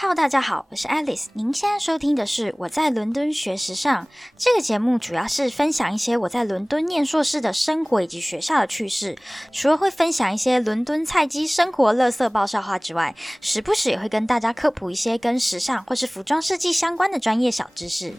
Hello，大家好，我是 Alice。您现在收听的是我在伦敦学时尚这个节目，主要是分享一些我在伦敦念硕士的生活以及学校的趣事。除了会分享一些伦敦菜鸡生活、乐色爆笑话之外，时不时也会跟大家科普一些跟时尚或是服装设计相关的专业小知识。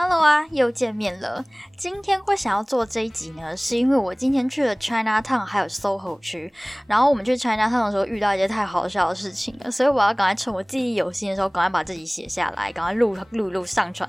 Hello 啊，又见面了。今天会想要做这一集呢，是因为我今天去了 China Town 还有 SOHO 区，然后我们去 China Town 的时候遇到一些太好笑的事情了，所以我要赶快趁我记忆犹新的时候，赶快把自己写下来，赶快录录录上传。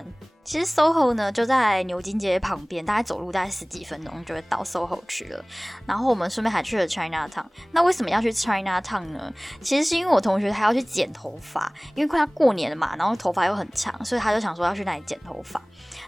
其实 SOHO 呢就在牛津街旁边，大概走路大概十几分钟就会到 SOHO 去了。然后我们顺便还去了 China Town。那为什么要去 China Town 呢？其实是因为我同学他要去剪头发，因为快要过年了嘛，然后头发又很长，所以他就想说要去那里剪头发。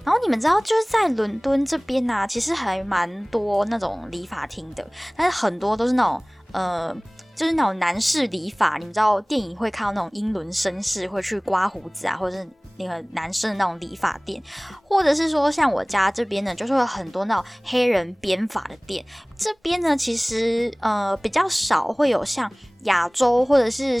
然后你们知道就是在伦敦这边呢，其实还蛮多那种理发厅的，但是很多都是那种呃，就是那种男士理发。你们知道电影会看到那种英伦绅士会去刮胡子啊，或者是。那个男生的那种理发店，或者是说像我家这边呢，就是有很多那种黑人编发的店。这边呢，其实呃比较少会有像。亚洲或者是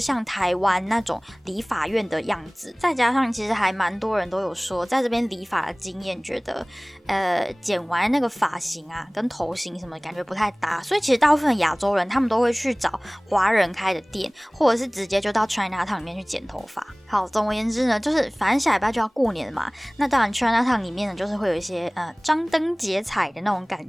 像台湾那种理发院的样子，再加上其实还蛮多人都有说，在这边理发的经验，觉得呃剪完那个发型啊，跟头型什么感觉不太搭，所以其实大部分亚洲人他们都会去找华人开的店，或者是直接就到 China 堂里面去剪头发。好，总而言之呢，就是反正下礼拜就要过年嘛，那当然 China 堂里面呢，就是会有一些呃张灯结彩的那种感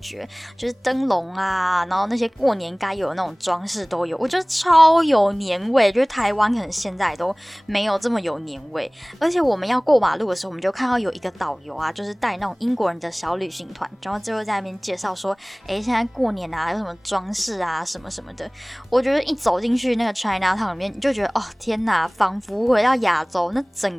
觉，就是灯笼啊，然后那些过年该有的那种装饰都有，我觉得超。超有年味，就是台湾可能现在都没有这么有年味。而且我们要过马路的时候，我们就看到有一个导游啊，就是带那种英国人的小旅行团，然后最后在那边介绍说：“哎，现在过年啊，有什么装饰啊，什么什么的。”我觉得一走进去那个 China Town 里面，你就觉得哦，天哪，仿佛回到亚洲，那整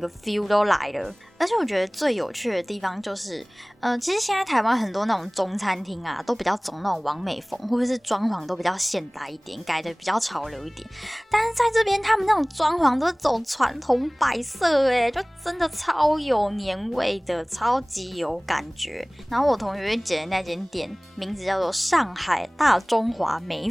个 feel 都来了。而且我觉得最有趣的地方就是，呃，其实现在台湾很多那种中餐厅啊，都比较走那种完美风，或者是装潢都比较现代一点，改的比较潮流一点。但是在这边，他们那种装潢都是走传统白色，哎，就真的超有年味的，超级有感觉。然后我同学姐的那间店名字叫做上海大中华美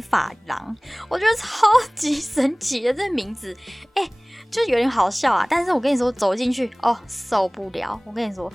发廊，我觉得超级神奇的这名字，哎。就有点好笑啊，但是我跟你说，走进去哦，手不了。我跟你说，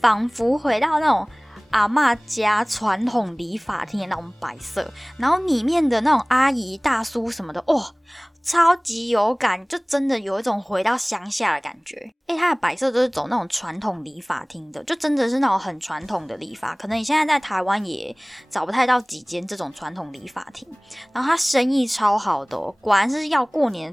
仿佛回到那种阿妈家传统理发厅的那种白色，然后里面的那种阿姨大叔什么的，哦。超级有感，就真的有一种回到乡下的感觉。哎，它的摆设都是走那种传统理发厅的，就真的是那种很传统的理发。可能你现在在台湾也找不太到几间这种传统理发厅。然后它生意超好的，果然是要过年，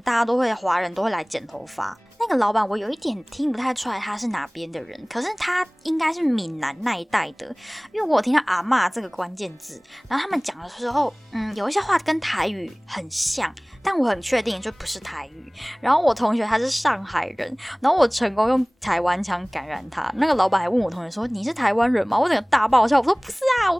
大家都会华人都会来剪头发。那个老板我有一点听不太出来他是哪边的人，可是他应该是闽南那一带的，因为我听到阿妈这个关键字，然后他们讲的时候，嗯，有一些话跟台语很像。但我很确定就不是台语。然后我同学他是上海人，然后我成功用台湾腔感染他。那个老板还问我同学说：“你是台湾人吗？”我整个大爆笑，我说：“不是啊，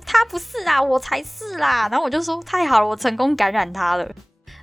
他不是啊，我才是啦。”然后我就说：“太好了，我成功感染他了。”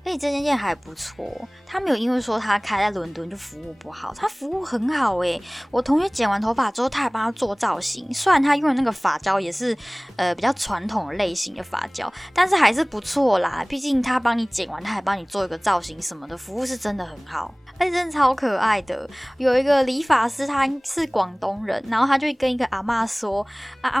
而且这间店还不错，他没有因为说他开在伦敦就服务不好，他服务很好诶。我同学剪完头发之后，他还帮他做造型，虽然他用的那个发胶也是呃比较传统类型的发胶，但是还是不错啦。毕竟他帮你剪完，他还帮你做一个造型什么的，服务是真的很好。而且真的超可爱的，有一个理发师，他是广东人，然后他就跟一个阿妈说：“啊，阿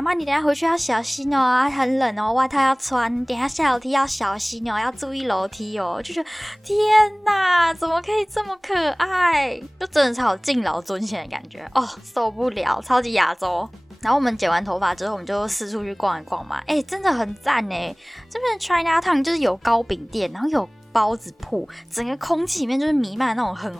妈，你等下回去要小心哦，很冷哦，外套要穿，等下下楼梯要小心哦，要注意楼梯哦。”就觉得天哪，怎么可以这么可爱？就真的超有敬老尊贤的感觉哦，受不了，超级亚洲。然后我们剪完头发之后，我们就四处去逛一逛嘛，哎，真的很赞哎，这边 China Town 就是有糕饼店，然后有。包子铺，整个空气里面就是弥漫那种很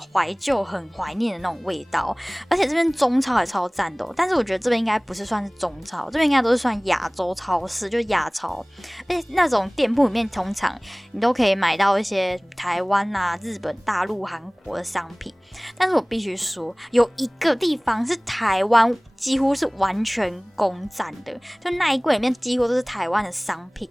怀旧、很怀念的那种味道，而且这边中超也超赞的。但是我觉得这边应该不是算是中超，这边应该都是算亚洲超市，就亚超。而且那种店铺里面，通常你都可以买到一些台湾啊、日本、大陆、韩国的商品。但是我必须说，有一个地方是台湾几乎是完全攻占的，就那一柜里面几乎都是台湾的商品，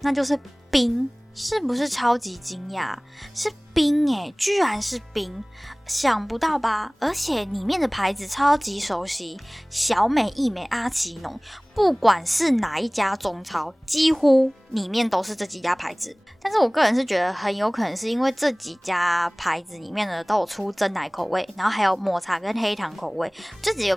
那就是冰。是不是超级惊讶？是冰诶，居然是冰，想不到吧？而且里面的牌子超级熟悉，小美、一美、阿奇农，不管是哪一家中超，几乎里面都是这几家牌子。但是我个人是觉得很有可能是因为这几家牌子里面呢都有出真奶口味，然后还有抹茶跟黑糖口味，这几个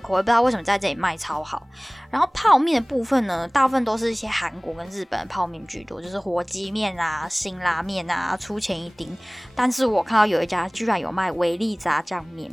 口味不知道为什么在这里卖超好。然后泡面的部分呢，大部分都是一些韩国跟日本的泡面居多，就是火鸡面啊、辛拉面啊，出钱一丁。是我看到有一家居然有卖维力炸酱面。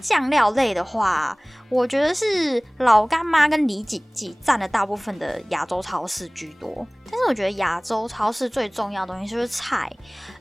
酱料类的话，我觉得是老干妈跟李锦记占了大部分的亚洲超市居多。但是我觉得亚洲超市最重要的东西就是菜，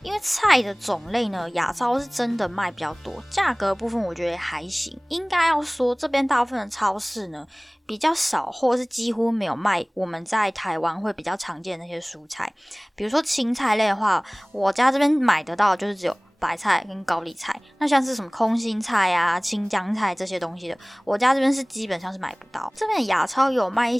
因为菜的种类呢，亚超是真的卖比较多。价格部分我觉得还行，应该要说这边大部分的超市呢比较少，或是几乎没有卖我们在台湾会比较常见的那些蔬菜。比如说青菜类的话，我家这边买得到就是只有。白菜跟高丽菜，那像是什么空心菜啊、青江菜这些东西的，我家这边是基本上是买不到。这边亚超有卖一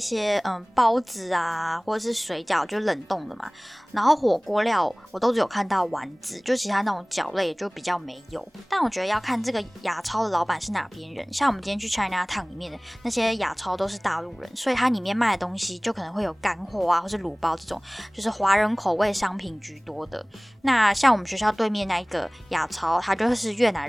些嗯包子啊，或者是水饺，就冷冻的嘛。然后火锅料我都只有看到丸子，就其他那种饺类就比较没有。但我觉得要看这个亚超的老板是哪边人，像我们今天去 China Town 里面的那些亚超都是大陆人，所以它里面卖的东西就可能会有干货啊，或是卤包这种，就是华人口味商品居多的。那像我们学校对面那一个亚超，它就是越南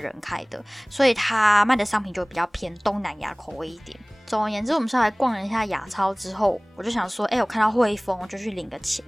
人开的，所以它卖的商品就比较偏东南亚口味一点。总而言之，我们上来逛了一下亚超之后，我就想说，哎，我看到汇丰，我就去领个钱。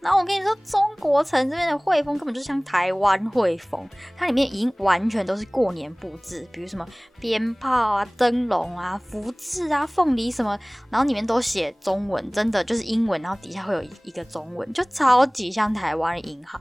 然后我跟你说，中国城这边的汇丰根本就像台湾汇丰，它里面已经完全都是过年布置，比如什么鞭炮啊、灯笼啊、福字啊、凤梨什么，然后里面都写中文，真的就是英文，然后底下会有一个中文，就超级像台湾的银行。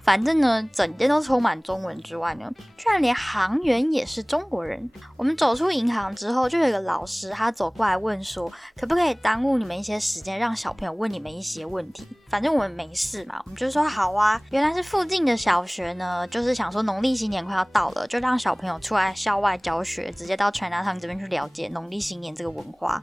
反正呢，整间都充满中文之外呢，居然连行员也是中国人。我们走出银行之后，就有一个老师。他走过来问说：“可不可以耽误你们一些时间，让小朋友问你们一些问题？反正我们没事嘛。”我们就说：“好啊。”原来是附近的小学呢，就是想说农历新年快要到了，就让小朋友出来校外教学，直接到 China Town 这边去了解农历新年这个文化。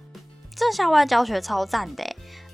这校外教学超赞的，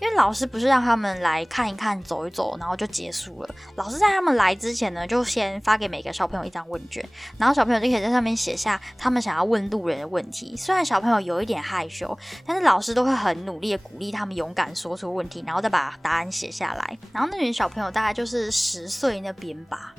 因为老师不是让他们来看一看、走一走，然后就结束了。老师在他们来之前呢，就先发给每个小朋友一张问卷，然后小朋友就可以在上面写下他们想要问路人的问题。虽然小朋友有一点害羞，但是老师都会很努力的鼓励他们勇敢说出问题，然后再把答案写下来。然后那群小朋友大概就是十岁那边吧。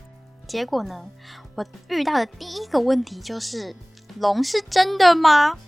结果呢，我遇到的第一个问题就是：龙是真的吗？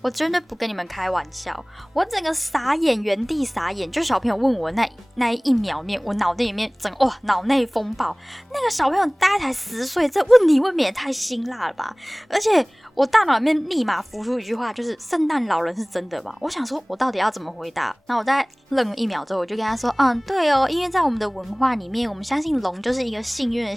我真的不跟你们开玩笑，我整个傻眼，原地傻眼。就小朋友问我那那一秒面，我脑袋里面整哇脑内风暴。那个小朋友大概才十岁，这问题未免也太辛辣了吧？而且。我大脑里面立马浮出一句话，就是圣诞老人是真的吗？我想说，我到底要怎么回答？那我在愣了一秒之后，我就跟他说，嗯，对哦，因为在我们的文化里面，我们相信龙就是一个幸运的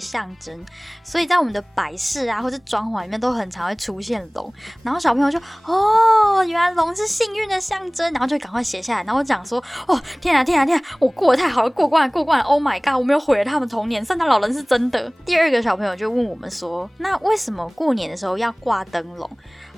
象征，所以在我们的摆饰啊或者装潢里面都很常会出现龙。然后小朋友就，哦，原来龙是幸运的象征，然后就赶快写下来。然后我讲说，哦，天啊天啊天啊，我过得太好了，过关了过关了，Oh my god，我没有毁了他们童年，圣诞老人是真的。第二个小朋友就问我们说，那为什么过年的时候要挂灯？龙，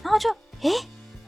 然后就诶，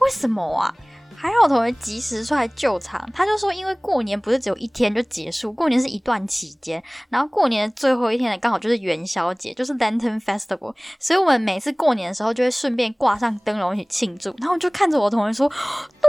为什么啊？还好同学及时出来救场，他就说，因为过年不是只有一天就结束，过年是一段期间，然后过年的最后一天呢，刚好就是元宵节，就是 Lantern Festival，所以我们每次过年的时候就会顺便挂上灯笼一起庆祝。然后我就看着我同学说，对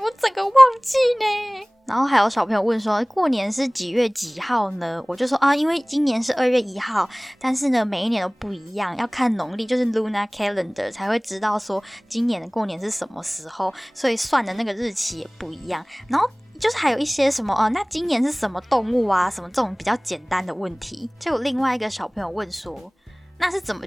呢，我整个忘记呢。然后还有小朋友问说，过年是几月几号呢？我就说啊，因为今年是二月一号，但是呢，每一年都不一样，要看农历，就是 Luna Calendar 才会知道说今年的过年是什么时候，所以算的那个日期也不一样。然后就是还有一些什么哦，那今年是什么动物啊？什么这种比较简单的问题，就有另外一个小朋友问说。那是怎么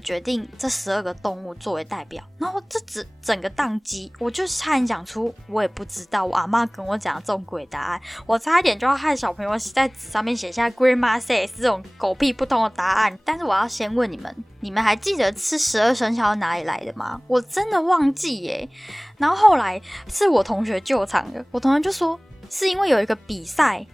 决定这十二个动物作为代表？然后这整整个宕机，我就差点讲出我也不知道。我阿妈跟我讲这种鬼答案，我差一点就要害小朋友在纸上面写下 Grandma says 这种狗屁不通的答案。但是我要先问你们，你们还记得吃十二生肖哪里来的吗？我真的忘记耶。然后后来是我同学救场的，我同学就说。是因为有一个比赛，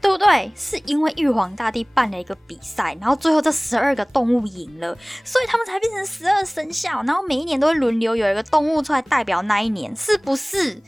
对不对？是因为玉皇大帝办了一个比赛，然后最后这十二个动物赢了，所以他们才变成十二生肖。然后每一年都会轮流有一个动物出来代表那一年，是不是？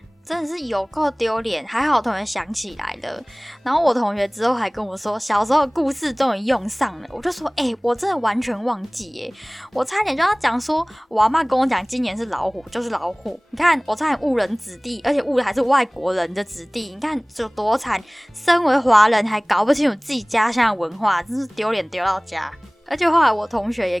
真的是有够丢脸，还好同学想起来了。然后我同学之后还跟我说，小时候故事终于用上了。我就说，哎，我真的完全忘记，耶，我差点就要讲说，我阿妈跟我讲，今年是老虎，就是老虎。你看，我差点误人子弟，而且误的还是外国人的子弟。你看有多惨，身为华人还搞不清楚自己家乡的文化，真是丢脸丢到家。而且后来我同学也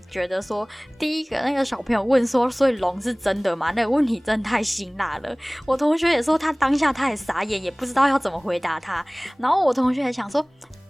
觉得说，第一个那个小朋友问说，所以龙是真的吗？那个问题真的太辛辣了。我同学也说，他当下他也傻眼，也不知道要怎么回答他。然后我同学也想说，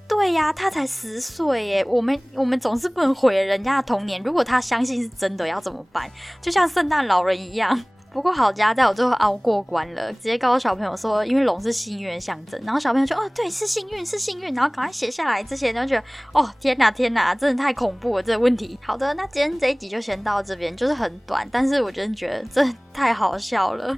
对呀，他才十岁耶，我们 我们总是不能毁了人家的童年。如果他相信是真的，要怎么办？就像圣诞老人一样。不过好家在我最后熬过关了，直接告诉小朋友说，因为龙是幸运的象征，然后小朋友就哦，对，是幸运，是幸运，然后赶快写下来。这些人就觉得哦，天哪，天哪，真的太恐怖了，这个问题。好的，那今天这一集就先到这边，就是很短，但是我真的觉得这太好笑了，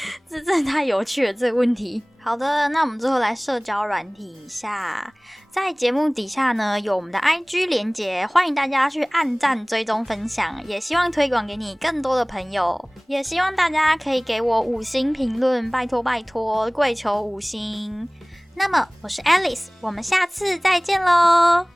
这真的太有趣了，这个问题。好的，那我们最后来社交软体一下，在节目底下呢有我们的 IG 连接，欢迎大家去按赞、追踪、分享，也希望推广给你更多的朋友，也希望大家可以给我五星评论，拜托拜托，跪求五星。那么我是 Alice，我们下次再见喽。